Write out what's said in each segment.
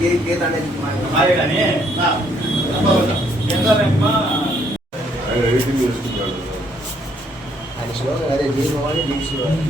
గీత అనేది అదే జై భవాని జై శివాడి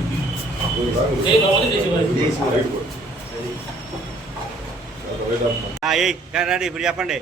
ఇప్పుడు చెప్పండి.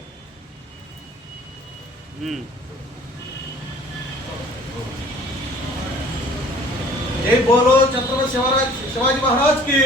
జై బోలో ఛత్రపతి శివరాజ్ శివాజీ మహారాజ్కి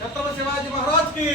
ఛత్రపతి శివాజీ మహారాజ్కి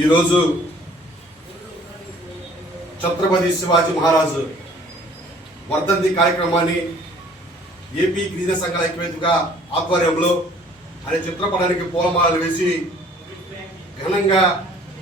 ఈరోజు ఛత్రపతి శివాజీ మహారాజు వర్ధంతి కార్యక్రమాన్ని ఏపీ గిరిజన సంఘాల ఐక్యవేదికగా ఆధ్వర్యంలో అనే చిత్రపటానికి పూలమాలలు వేసి ఘనంగా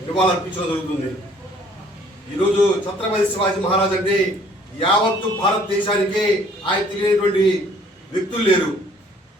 నివాళులర్పించడం జరుగుతుంది. ఈరోజు ఛత్రపతి శివాజీ మహారాజ్ అంటే యావత్తు భారతదేశానికి ఆయన తెలియనటువంటి వ్యక్తులు లేరు.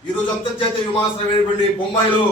ఈరోజు అంతర్జాతీయ విమానాశ్రయమైనటువంటి బొంబాయిలో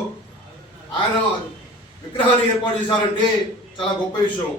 ఆయన విగ్రహాన్ని ఏర్పాటు చేశారంటే చాలా గొప్ప విషయం.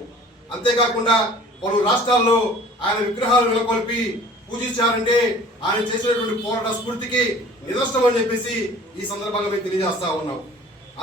అంతేకాకుండా పలు రాష్ట్రాల్లో ఆయన విగ్రహాలు నెలకొల్పి పూజించారంటే ఆయన చేసినటువంటి పోరాట స్ఫూర్తికి నిదర్శనం అని చెప్పేసి ఈ సందర్భంగా మేము తెలియజేస్తా ఉన్నాం.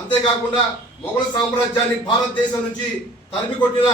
అంతేకాకుండా మొఘల్ సామ్రాజ్యాన్ని భారతదేశం నుంచి తరిమి కొట్టిన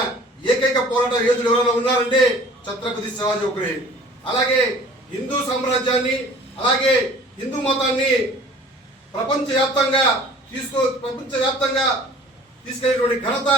ఏకైక పోరాట యోధులు ఎవరైనా ఉన్నారంటే ఛత్రపతి శివాజీ ఒకరే. అలాగే హిందూ సామ్రాజ్యాన్ని అలాగే హిందూ మతాన్ని ప్రపంచవ్యాప్తంగా తీసుకో ప్రపంచవ్యాప్తంగా తీసుకెళ్ళినటువంటి ఘనత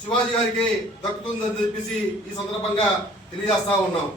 శివాజీ గారికి దక్కుతుందని చెప్పేసి ఈ సందర్భంగా తెలియజేస్తా ఉన్నాం.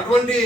అటువంటి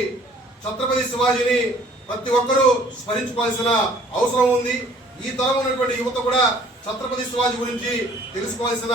ఛత్రపతి శివాజీని ప్రతి ఒక్కరూ స్మరించుకోవాల్సిన అవసరం ఉంది. ఈ తరం ఉన్నటువంటి యువత కూడా ఛత్రపతి శివాజీ గురించి తెలుసుకోవాల్సిన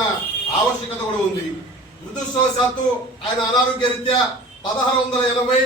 ఆవశ్యకత కూడా ఉంది. దురదృష్టవశాత్తు ఆయన అనారోగ్య రీత్యా పదహారు వందల ఎనభై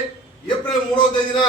ఏప్రిల్ మూడవ తేదీన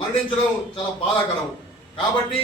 మరణించడం చాలా బాధాకరం. కాబట్టి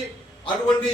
అటువంటి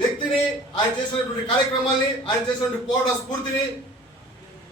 వ్యక్తిని ఆయన చేసినటువంటి కార్యక్రమాల్ని ఆయన చేసినటువంటి పోరాట స్ఫూర్తిని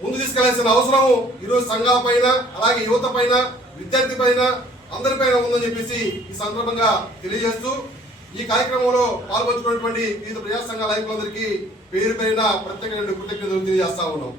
ముందు తీసుకెళ్ళాల్సిన అవసరం ఈరోజు సంఘాల పైన అలాగే యువత పైన విద్యార్థి పైన అందరిపైన ఉందని చెప్పేసి ఈ సందర్భంగా తెలియజేస్తూ ఈ కార్యక్రమంలో పాల్పంచుకున్నటువంటి వివిధ ప్రజా సంఘాల నాయకులందరికీ పేరు పైన ప్రత్యేకమైన కృతజ్ఞతలు తెలియజేస్తా ఉన్నాం.